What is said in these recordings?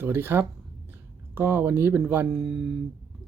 สวัสดีครับ ก็วันนี้เป็นวัน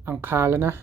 อังคารแล้วนะ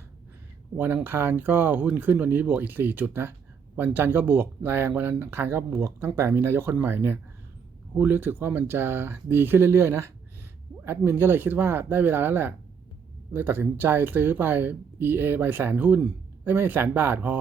วันอังคารก็หุ้นขึ้นวันนี้บวกอีก 4 จุดนะ วันจันทร์ก็บวกแรง วันอังคารก็บวกตั้งแต่มีนายกคนใหม่เนี่ย หุ้นรู้สึกว่ามันจะดีขึ้นเรื่อยๆนะ แอดมินก็เลยคิดว่าได้เวลาแล้วแหละ เลยตัดสินใจซื้อไป EA ไปแสนหุ้น ไม่ไม่แสนบาทพอ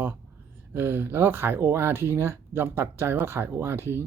เออ แล้วก็ขาย OR ทิ้งนะ ยอมตัดใจว่าขาย OR ทิ้ง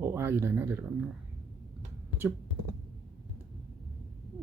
OR อยู่ไหนนะ เดี๋ยวแ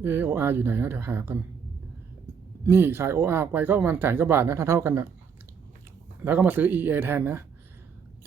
ป๊บนึงจุ๊บ AOR อยู่ไหนนะเดี๋ยวหากัน นี่ขาย OR ไปก็ประมาณแสนกว่าบาทนะเท่าๆกันนะแล้วก็มาซื้อ EA แทนนะ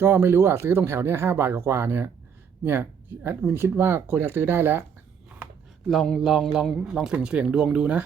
ก็ไม่รู้อะซื้อตรงแถวเนี้ยห้าบาทกว่าเนี่ย เนี่ยแอดมินคิดว่าควรจะซื้อได้แล้ว ลองลองลองลองเสี่ยงเสี่ยงดวงดูนะ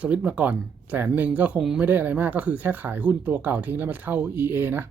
สวิตช์มาก่อนแสนหนึ่งก็คงไม่ได้อะไรมากก็คือแค่ขายหุ้นตัวเก่าทิ้งแล้วมาเข้า EA นะ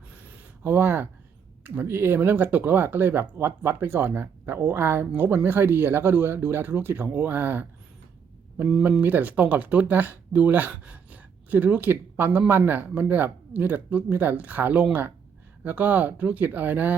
เพราะว่าเหมือน EA มันเริ่มกระตุกแล้วอะก็เลยแบบวัดวัดไปก่อนนะแต่ OR งบมันไม่ค่อยดีอะแล้วก็ดูดูแลธุรกิจของ OR มันมันมีแต่ตรงกับตุ๊ดนะ ดูแล้วคือธุรกิจปั๊มน้ำมันอะ มันแบบมีแต่ตุ๊ดมีแต่ขาลงอะ แล้วก็ธุรกิจอะไรนะ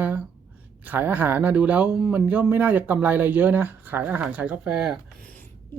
ขายอาหารนะดูแล้วมันก็ไม่น่าจะกำไรอะไรเยอะนะ ขายอาหารขายกาแฟ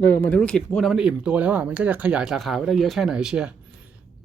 เออมันธุรกิจพวกนั้นมันอิ่มตัวแล้วอะมันก็จะขยายสาขาไปได้เยอะแค่ไหนเชีย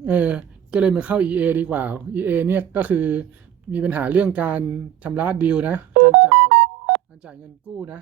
เออ ก็เลยมาเข้า EA ดีกว่า EA เนี่ยก็คือมีปัญหาเรื่องการชำระดีลนะ การจ่ายการจ่ายเงินกู้นะ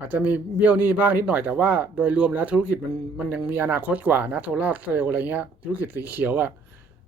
อาจจะมีเบี้ยวหนี้บ้างนิดหน่อยแต่ว่าโดยรวมแล้วธุรกิจมันมันยังมีอนาคตกว่านะโซลาเซลอะไรเงี้ย ธุรกิจสีเขียวอะ่ะ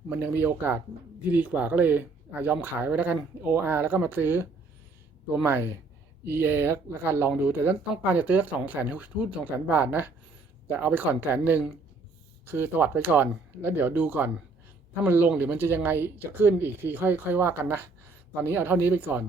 มันยังมีโอกาสที่ดีกว่าก็เลยอยอมขายไว้แล้วกัน OR แล้วก็มาซื้อตัวใหม่ EA แล้วกันลองดู แต่ต้องการจะซื้อสองแสนทุนสองแสนบาทนะ แต่เอาไปก่อนแสนหนึ่งคือตวัดไปก่อน แล้วเดี๋ยวดูก่อน ถ้ามันลงหรือมันจะยังไงจะขึ้นอีกทีค่อยค่อยว่ากันนะ ตอนนี้เอาเท่านี้ไปก่อน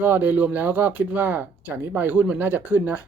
ก็โดยรวมแล้วก็คิดว่าจากนี้ไปหุ้นมันน่าจะขึ้นนะ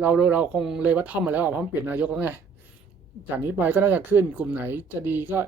เราเราเราคงเลยวัดท่อมมาแล้วเพราะเปลี่ยนนายกแล้วไง จากนี้ไปก็น่าจะขึ้นกลุ่มไหนจะดีก็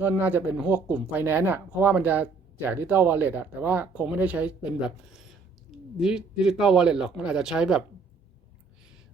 ก็น่าจะเป็นพวกกลุ่มไฟแนนซ์อะ เพราะว่ามันจะแจกดิจิตอลวอลเล็ตอะ แต่ว่าคงไม่ได้ใช้เป็นแบบดิจิตอลวอลเล็ตหรอก มันอาจจะใช้แบบ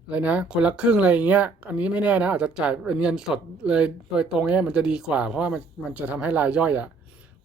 อะไรนะ คนละครึ่งอะไรอย่างเงี้ย อันนี้ไม่แน่นะ อาจจะจ่ายเป็นเงินสดเลยโดยตรงเนี้ยมันจะดีกว่า เพราะว่ามันมันจะทำให้รายย่อยอะ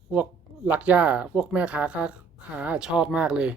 พวกลักย่า พวกแม่ค้าค้า ค้าชอบมากเลย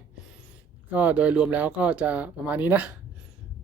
ก็โดยรวมแล้วก็จะประมาณนี้นะ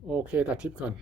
โอเคตัดทิปก่อน